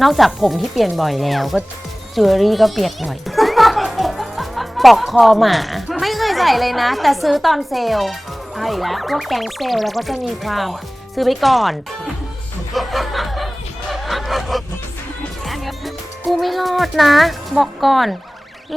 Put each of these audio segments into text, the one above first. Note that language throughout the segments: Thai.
นอกจากผมที่เปลี่ยนบ่อยแล้วก็จิวเวลรี่ก็เปลี่ยนบ่อย ปอกคอหมา ไม่เคยใส่เลยนะ แต่ซื้อตอนเซลล์ใช่แล้วพวกแกงเซลล์แล้วก็จะมีความซื้อไปก่อน กูไม่รอดนะ บอกก่อน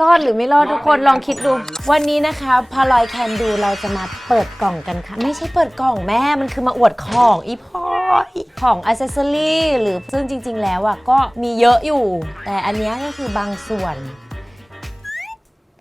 รอดหรือไม่รอดทุกคนลองคิดดู วันนี้นะคะพาลอยแคนดูเราจะมาเปิดกล่องกันค่ะ ไม่ใช่เปิดกล่องแม่มันคือมาอวดของอีพอยของอ c เซสซอรี่หรือซึ่งจริง ๆ แล้วอะก็มีเยอะอยู่ แต่อันเนี้ยก็คือบางส่วน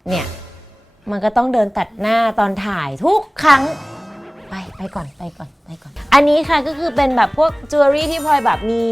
เนี่ย มันก็ต้องเดินตัดหน้าตอนถ่ายทุกครั้งไปไปก่อนไปก่อนไปก่อน อันนี้ค่ะก็คือเป็นแบบพวกจิวเวลรี่ที่พลอยแบบมี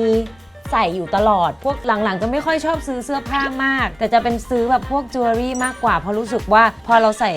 ใส่อยู่ตลอด พวกหลังๆก็ไม่ค่อยชอบซื้อเสื้อผ้ามาก แต่จะเป็นซื้อแบบพวกจิวเวลรี่มากกว่าเพราะรู้สึกว่าพอเราใส่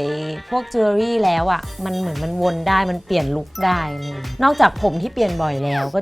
พวกจิวเวลรี่แล้วอะ่ะมันเหมือนมันวนได้มันเปลี่ยนลุคได้เลยนอกจากผมที่เปลี่ยนบ่อยแล้วก็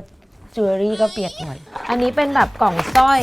จิวเวลรี่ก็เปลี่ยนบ่อย อันนี้เป็นแบบกล่องสร้อย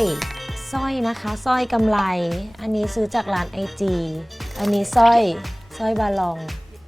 สร้อยนะคะสร้อยกำไรอันนี้ซื้อจากร้านไอจีอันนี้สร้อยสร้อยบาลอง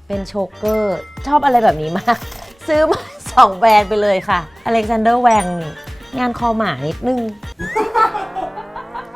เป็นโชเกอร์ ชอบอะไรแบบนี้มาก ซื้อมาสองแบรนด์ไปเลยค่ะอเล็กซานเดอร์แวงนี่ งานคอหมานิดนึง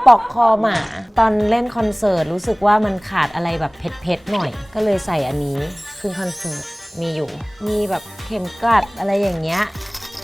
ปอกคอหมา ตอนเล่นคอนเสิร์ตรู้สึกว่ามันขาดอะไรแบบเผ็ดๆหน่อย ก็เลยใส่อันนี้ขึ้นคอนเสิร์ตมีอยู่ มีแบบเข็มกลัดอะไรอย่างเงี้ย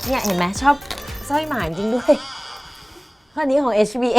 เนี่ยเห็นไหมชอบสร้อยหมาจริงด้วยข้อนี้ของ HBA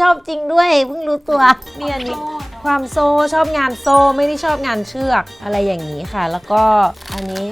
ชอบจริงด้วยเพิ่งรู้ตัวเนี่ยอันนี้ความโซ่ชอบงานโซ่ไม่ได้ชอบงานเชือกอะไรอย่างนี้ค่ะ แล้วก็อันนี้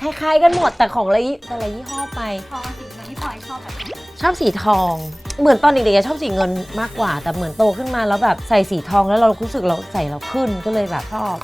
คล้ายๆกันหมดแต่ของละยี่แต่ละยี่ห้อไปทองสีเงินที่ พลอยชอบแบบไหนชอบสีทอง เหมือนตอนเด็กๆชอบสีเงินมากกว่า แต่เหมือนโตขึ้นมาแล้วแบบใส่สีทองแล้วเรารู้สึกเราใส่เราขึ้นก็เลยแบบชอบ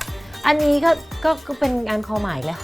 อันนี้ก็ก็ก็เป็นงานคอหมายแล้ว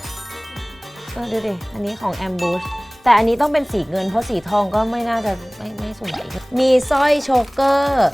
เออดูดิอันนี้ของ Ambush แต่อันนี้ต้องเป็นสีเงินเพราะสีทองก็ไม่น่าจะไม่ไม่สวย มีสร้อยโชเกอร์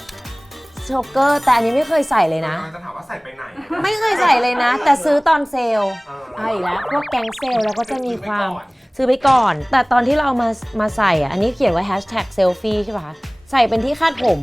โชเกอร์แต่อันนี้ไม่เคยใส่เลยนะ กำลังจะถามว่าใส่ไปไหนไม่เคยใส่เลยนะ แต่ซื้อตอนเซลล์เออเอาอีกแล้วพวกแกงเซลล์แล้วก็จะมีความ ซื้อไปก่อน แต่ตอนที่เราเอามามาใส่อะอันนี้เขียนไว้แฮชแท็กเซลฟี่ใช่ปะใส่เป็นที่คาดผม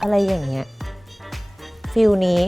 อะไรอย่างเงี้ยฟิลนี้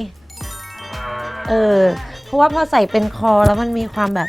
เออ เพราะว่าพอใส่เป็นคอแล้วมันมีความแบบ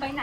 ไปไหน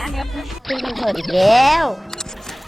อันเนี้ยขึ้นคอนเสิร์ตอีกแล้ว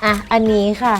อะ อันนี้ค่ะ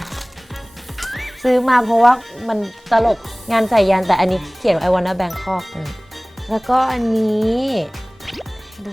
ซื้อมาเพราะว่ามันตลกงานใส่ยันแต่อันนี้เขียนไอวานาแบงคอกนี่แล้วก็อันนี้ดู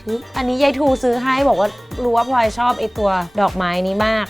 ชึบอันนี้ยายทูซื้อให้บอกว่ารู้ว่าพลอยชอบไอตัวดอกไม้นี้มาก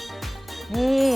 นี่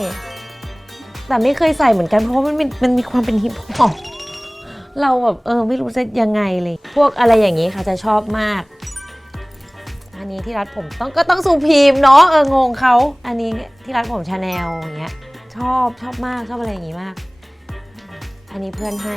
แต่ไม่เคยใส่เหมือนกันเพราะว่ามันมีมันมีความเป็นฮิปฮอปเราแบบเออไม่รู้จะยังไงเลย พวกอะไรอย่างนี้ค่ะจะชอบมาก อันนี้ที่รัดผมต้องก็ต้องซูพีมเนาะเอองงเขาอันนี้ที่รัดผมชาแนลอย่างเงี้ยชอบชอบมากชอบอะไรอย่างงี้มาก อันนี้เพื่อนให้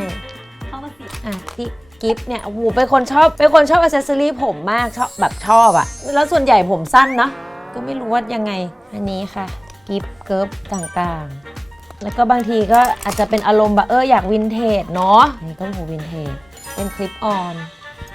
เข้ามาสีอะที่กิฟต์เนี่ยโอ้โหเป็นคนชอบเป็นคนชอบอ c เซสซอรี่ผมมากชอบแบบชอบอะแล้วส่วนใหญ่ผมสั้นเนาะก็ไม่รู้ว่ายังไงอันนี้ค่ะ กิฟต์เกิร์ฟต่างๆ แล้วก็บางทีก็อาจจะเป็นอารมณ์แบบเอออยากวินเทจเนาะนี่ก็หูวินเทจเป็นคลิปออน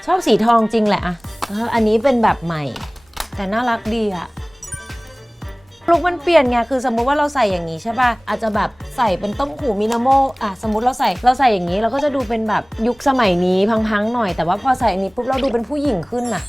ชอบสีทองจริงแหละอะแล้ว อันนี้เป็นแบบใหม่ แต่น่ารักดีอะลุกมันเปลี่ยนไง คือสมมุติว่าเราใส่อย่างนี้ใช่ป่ะ อาจจะแบบใส่เป็นต้มหูมินาโมอะ สมมติเราใส่ เราใส่อย่างนี้ เราก็จะดูเป็นแบบยุคสมัยนี้พังๆหน่อย แต่ว่าพอใส่อันนี้ปุ๊บเราดูเป็นผู้หญิงขึ้นน่ะ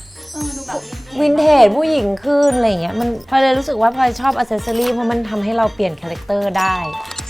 วินเทจผู้หญิงขึ้นอะไรเงี้ย มันพลอยเลยรู้สึกว่าพลอยชอบอ c เซสซอรี่เพราะมันทำให้เราเปลี่ยนคาแรคเตอร์ได้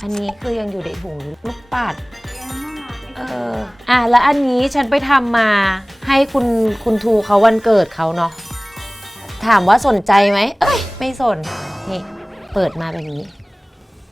อันนี้คือยังอยู่ในถุงลูกปัดเรียนน่ารักเออ อะแล้วอันนี้ฉันไปทำมา ให้คุณคุณทูเขาวันเกิดเขาเนาะถามว่าสนใจไหมเอ้ยไม่สนนี่เปิดมาเป็นอย่างนี้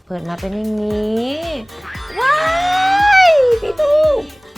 เปิดมาเป็นอย่างนี้ว้ายพี่ทู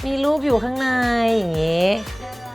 มีรูปอยู่ข้างในอย่างงี้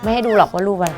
ไม่ให้ดูหรอกว่ารูปอะไร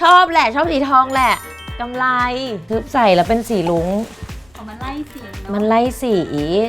ชอบแหละชอบสีทองแหละกำไรทึบใส่แล้วเป็นสีลุงเอามาไล่ สีเอะมันไล่สี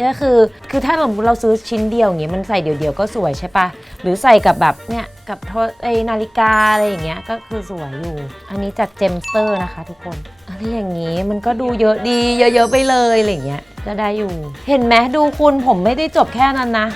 ก็คือ คือถ้าเราเราซื้อชิ้นเดียวอย่างเงี้ยมันใส่เดี่ยวๆก็สวยใช่ปะหรือใส่กับแบบเนี่ยกับโทรไอนาฬิกาอะไรอย่างเงี้ยก็คือสวยอยู่ อันนี้จากเจมสเตอร์นะคะทุกคนอะไรอย่างงี้มันก็ดูเยอะดีเยอะๆไปเลยอะไรอย่างเงี้ยก็ได้อยู่ เห็นไหมดูคุณผมไม่ได้จบแค่นั้นนะ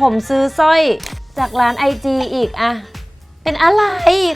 ผมซื้อสร้อยจากร้าน IG อีกอะเป็นอะไร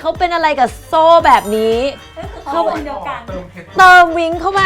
เขาเป็นอะไรกับโซ่แบบนี้ เอ้ยคือเขาเป็นคนเดียวกันเติมเพชรเติมวิงเข้าไป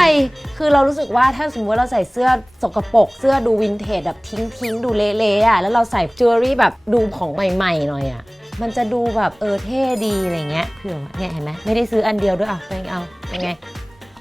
คือเรารู้สึกว่าถ้าสมมติว่าเราใส่เสื้อสกปรกเสื้อดูวินเทจแบบทิ้งทิ้งๆดูเละๆอะแล้วเราใส่จิวเวลรี่แบบดูของใหม่ๆหน่อยอะมันจะดูแบบเออเท่ดีอะไรเงี้ยเผื่อว่าเนี่ยเห็นไหมไม่ได้ซื้ออันเดียวด้วยอะเป็นเอาเป็นไง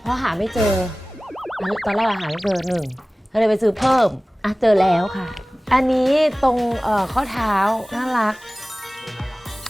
เพราะหาไม่เจอตอนแรกอะหาไม่เจอหนึ่งก็เลยไปซื้อเพิ่มอะเจอแล้วค่ะ อันนี้ตรงเอ่อข้อเท้าน่ารัก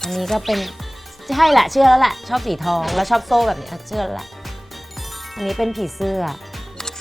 อันนี้ก็เป็น ใช่แหละเชื่อแล้วแหละ ชอบสีทองแล้วชอบโซ่แบบนี้อะเชื่อแล้วแหละอันนี้เป็นผีเสื้อ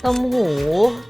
ต้มหู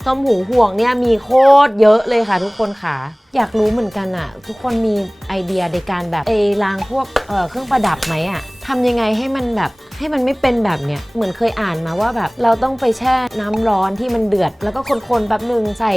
ต้มหูห่วงเนี่ยมีโคตรเยอะเลยค่ะทุกคนค่ะ อยากรู้เหมือนกันอะทุกคนมีไอเดียในการแบบเอลางพวกเเครื่องประดับไหมอะทำยังไงให้มันแบบให้มันไม่เป็นแบบเนี้ยเหมือนเคยอ่านมาว่าแบบเราต้องไปแช่น้ำร้อนที่มันเดือด แล้วก็คนๆแป๊บหนึ่งใส่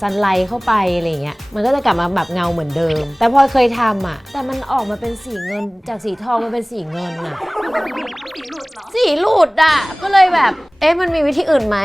ซันไลท์เข้าไปอะไรเงี้ยมันก็จะกลับมาแบบเงาเหมือนเดิม แต่พอเคยทำอะ แต่มันออกมาเป็นสีเงินจากสีทองมันเป็นสีเงินอะสีหลุดเหรอ สีหลุดอะ ก็เลยแบบ เอ๊ะมันมีวิธีอื่นไหม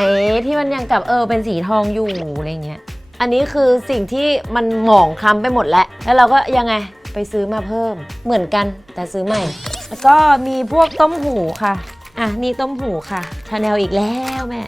ที่มันยังกับเออเป็นสีทองอยู่อะไรเงี้ย อันนี้คือสิ่งที่มันหมองคล้ำไปหมดแล้ว แล้วเราก็ยังไงไปซื้อมาเพิ่ม เหมือนกันแต่ซื้อใหม่ แล้วก็มีพวกต้มหูค่ะ อะนี่ต้มหูค่ะชาแนลอีกแล้วแม่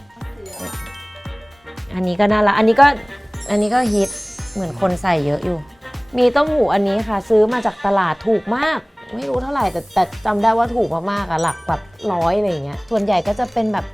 อันนี้ก็น่ารัก อันนี้ก็อันนี้ก็ฮิตเหมือนคนใส่เยอะอยู่ มีต้มหูอันนี้ค่ะ ซื้อมาจากตลาดถูกมาก ไม่รู้เท่าไหร่แต่แต่จำได้ว่าถูกมากๆอะหลักแบบร้อยอะไรอย่างเงี้ยส่วนใหญ่ก็จะเป็นแบบ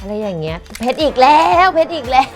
อะไรอย่างเงี้ยเพชรอีกแล้วเพชรอีกแล้ว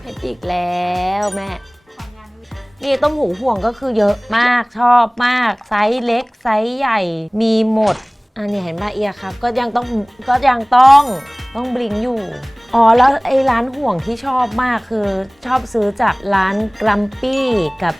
เพชรอีกแล้วแม่ของงานวินี่ต้มหูห่วงก็คือเยอะมากชอบมาก ไซส์เล็ก ไซส์ใหญ่มีหมดอันนี้เห็นป่ะเอียครับก็ยังต้องก็ยังต้องต้องบลิงอยู่อ๋อแล้วไอ้ร้านห่วงที่ชอบมากคือชอบซื้อจากร้านกรัมปี้กับ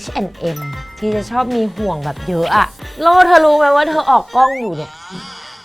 H&M ที่จะชอบมีห่วงแบบเยอะอะโลเธอรู้ไหมว่าเธอออกกล้องอยู่เนี่ย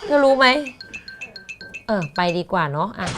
เธอรู้ไหม เออ ไปดีกว่าเนาะอะ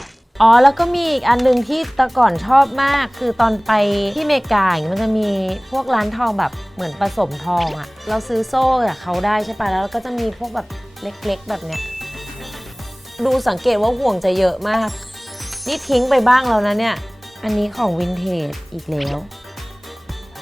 อ๋อ แล้วก็มีอีกอันหนึ่งที่แต่ก่อนชอบมาก คือตอนไปที่อเมริกาอย่างเงี้ยมันจะมีพวกร้านทองแบบเหมือนผสมทองอะเราซื้อโซ่จากเขาได้ใช่ปะแล้วก็จะมีพวกแบบเล็กๆแบบเนี้ย ดูสังเกตว่าห่วงจะเยอะมาก นี่ทิ้งไปบ้างแล้วนะเนี่ย อันนี้ของวินเทจอีกแล้ว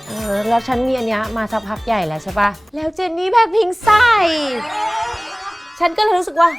เออแล้วฉันมีอันเนี้ยมาสักพักใหญ่แล้วใช่ปะแล้วเจนนี่แบ็คพิงใส่ ฉันก็เลยรู้สึกว่า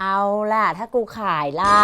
เอาล่ะ ถ้ากูขายล่ะ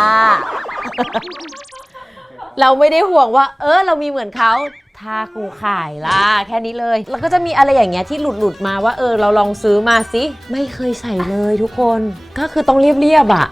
เราไม่ได้ห่วงว่า เออ เรามีเหมือนเขาถ้ากูขายล่ะ แค่นี้เลย แล้วก็จะมีอะไรอย่างเงี้ยที่หลุดหลุดมาว่า เออ เราลองซื้อมาสิไม่เคยใส่เลยทุกคนก็คือต้องเรียบๆอะ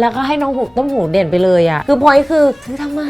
แล้วก็ให้น้องหูต้มหูเด่นไปเลยอะคือพอยคือซื้อทำไม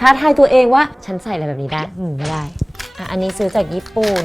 ท้าทายตัวเองว่า ฉันใส่อะไรแบบนี้ได้ไม่ได้ อะอันนี้ซื้อจากญี่ปุ่น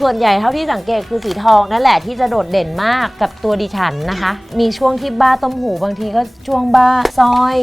ส่วนใหญ่เท่าที่สังเกตคือสีทองนั่นแหละที่จะโดดเด่นมากกับตัวดิฉันนะคะ มีช่วงที่บ้าต้มหูบางทีก็ช่วงบ้าสร้อย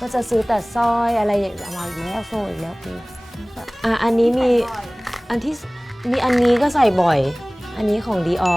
ก็จะซื้อแต่สร้อยอะไรอย่างเอามาอีกแล้วโซ่อีกแล้วกูอะอันนี้มีอันที่มีอันนี้ก็ใส่บ่อย อันนี้ของดีออ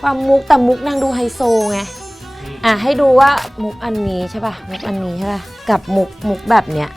ความมุกแต่มุกนางดูไฮโซไงอะให้ดูว่ามุกอันนี้ใช่ป่ะมุกอันนี้ใช่ป่ะกับมุกมุกแบบเนี้ย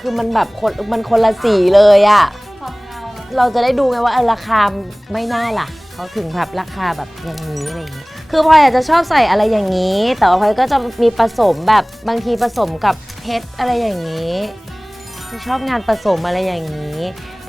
คือมันแบบคนมันคนละสีเลยอะความเงาเราจะได้ดูไงว่าเออราคาไม่น่าล่ะเขาถึงแบบราคาแบบอย่างนี้อะไรอย่างนี้คือพลอยอาจจะชอบใส่อะไรอย่างนี้ แต่ว่าพลอยก็จะมีผสมแบบบางทีผสมกับเพชรอะไรอย่างนี้ชอบงานผสมอะไรอย่างนี้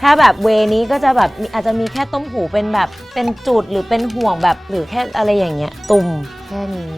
ถ้าแบบเวนี้ก็จะแบบมีอาจจะมีแค่ต้มหูเป็นแบบเป็นจุดหรือเป็นห่วงแบบหรือแค่อะไรอย่างเงี้ย ตุ่มแค่นี้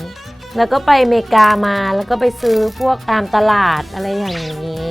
แล้วก็ไปอเมริกามาแล้วก็ไปซื้อพวกตามตลาดอะไรอย่างนี้มาเออ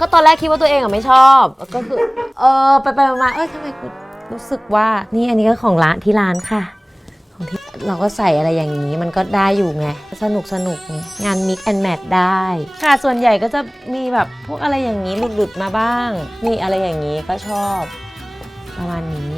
ก็ตอนแรกคิดว่าตัวเองอะไม่ชอบก็คือ เออไปไปมาๆเอ้ยทำไมกูรู้สึกว่านี่อันนี้ก็ของร้านที่ร้านค่ะ ของที่เราก็ใส่อะไรอย่างนี้มันก็ได้อยู่ไง สนุกสนุกไงงานมิกแอนแมทได้ ค่ะส่วนใหญ่ก็จะมีแบบพวกอะไรอย่างนี้หลุดๆมาบ้างนี่อะไรอย่างนี้ก็ชอบ ประมาณนี้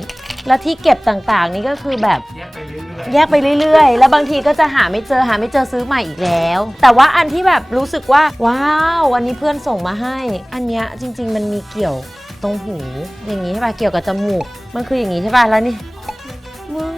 แล้วที่เก็บต่างๆ นี่ก็คือแบบแยกไปเรื่อยๆ แยกไปเรื่อยๆ แล้วบางทีก็จะหาไม่เจอหาไม่เจอซื้อใหม่อีกแล้ว แต่ว่าอันที่แบบรู้สึกว่า ว้าวอันนี้เพื่อนส่งมาให้ อันเนี้ยจริง ๆ มันมีเกี่ยวตรงหู อย่างนี้ใช่ป่ะเกี่ยวกับจมูก มันคืออย่างนี้ใช่ป่ะแล้วนี่มึง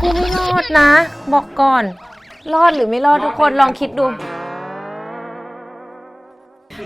กูไม่รอดนะ บอกก่อน รอดหรือไม่รอดทุกคนลองคิดดู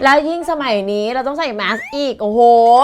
แล้วยิ่งสมัยนี้เราต้องใส่แมสอีก โอ้โห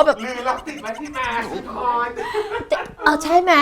แบบหรือเราติดไว้ที่มาทุกคนเอาใช่ไหม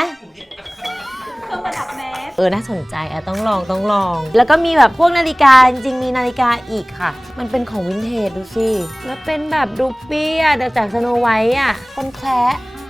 เครื่องประดับแมส เออ น่าสนใจอะต้องลอง ต้องลอง แล้วก็มีแบบพวกนาฬิกา จริงๆ มีนาฬิกาอีกค่ะ มันเป็นของวินเทจดูสิ แล้วเป็นแบบดูเปี้ยเดยวจากสโนไวท์อะคนแคละ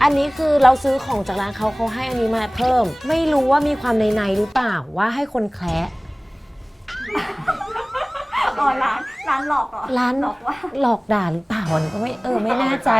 อันนี้คือเราซื้อของจากร้านเขาเขาให้อันนี้มาเพิ่ม ไม่รู้ว่ามีความในในๆหรือเปล่าว่าให้คนแคละอ๋อร้านร้านหลอกเหรอร้านหลอกว่าหลอกด่าหรือเปล่าอันนี้ก็ไม่เออไม่แน่ใจ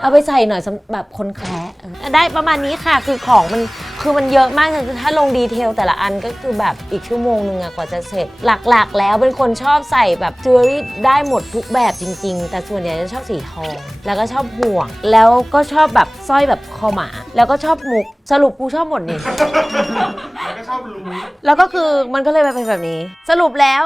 เอาไปใส่หน่อยสำหรับคนแคร์เออได้ประมาณนี้ค่ะคือของมันคือมันเยอะมากคือถ้าลงดีเทลแต่ละอันก็คือแบบอีกชั่วโมงหนึ่งอะกว่าจะเสร็จ หลักๆ แล้วเป็นคนชอบใส่แบบจิวเวลรี่ได้หมดทุกแบบจริง ๆ แต่ส่วนใหญ่จะชอบสีทอง แล้วก็ชอบห่วง แล้วก็ชอบแบบสร้อยแบบคอหมา แล้วก็ชอบมุกสรุปกูชอบหมดนี่ แล้วก็ชอบรู้ แล้วก็คือมันก็เลยไปเป็นแบบนี้ สรุปแล้ว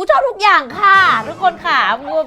กูชอบทุกอย่างค่ะ ทุกคนค่ะ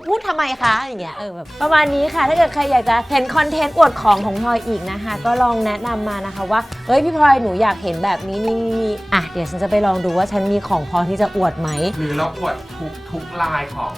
พูดทำไมคะอย่างเงี้ยเออแบบประมาณนี้ค่ะถ้าเกิดใครอยากจะเห็นคอนเทนต์อวดของของพลอยอีกนะคะ ก็ลองแนะนำมานะคะว่าเฮ้ยพี่พลอยหนูอยากเห็นแบบนี้นี่นี่นี่อะเดี๋ยวฉันจะไปลองดูว่าฉันมีของพอที่จะอวดไหม หรือเราอวดทุกทุกลายของ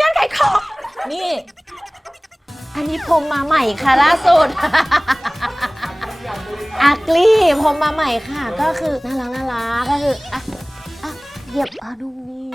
งานขายของนี่ อันนี้ผมมาใหม่ค่ะล่าสุด อากลี่ผมมาใหม่ค่ะ ก็คือน่ารักน่ารักก็คืออะอะ เหยียบอานุ่มนี่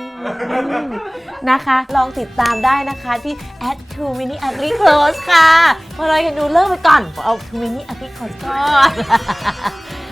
มนะคะ ลองติดตามได้นะคะที่ at two mini ugly close ค่ะ พอเราเห็นดูเริ่มไปก่อน เอา two mini ugly close ก่อน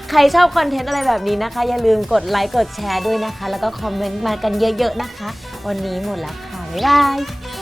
ใครชอบคอนเทนต์อะไรแบบนี้นะคะ อย่าลืมกดไลค์กดแชร์ด้วยนะคะ แล้วก็คอมเมนต์มากันเยอะๆนะคะ วันนี้หมดแล้วค่ะ บ๊ายบาย